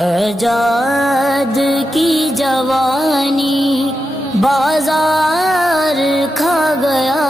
सजाद की जवानी बाज़ार खा गया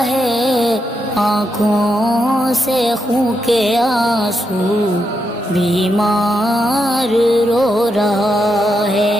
है। आँखों से खू के आँसू बीमार रो रहा है।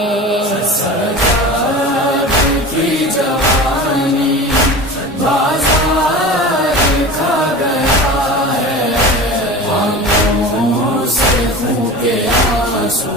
के आँसू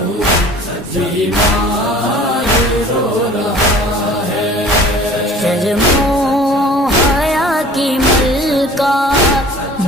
बीमार रो रहा है जजमो हया की मलका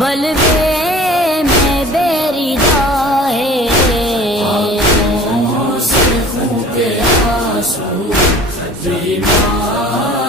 बलबे में बेरिदा है से खून के आँसू बीमार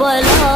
करबला है